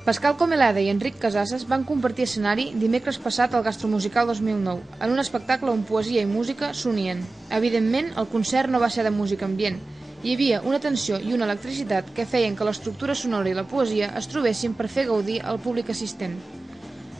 Pascal Comelada i Enric Casasses van compartir escenari dimecres passat al Gastromusical 2009, en un espectacle on poesia i música s'unien. Evidentment, el concert no va ser de música ambient. Hi havia una tensió i una electricitat que feien que l'estructura sonora i la poesia es trobessin per fer gaudir al públic assistent.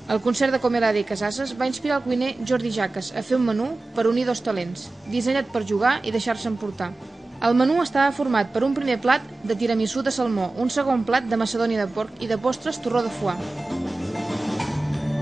El concert de Comelada i Casasses va inspirar el cuiner Jordi Jaques a fer un menú per unir dos talents, dissenyat per jugar i deixar-se emportar. El menú estava format per un primer plat de tiramisú de salmó, un segon plat de macedònia de porc i de postres torró de foie.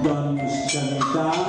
Doncs cantar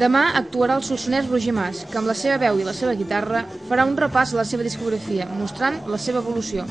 Demà actuarà el solsonès Roger Mas, que amb la seva veu i la seva guitarra farà un repàs a la seva discografia, mostrant la seva evolució.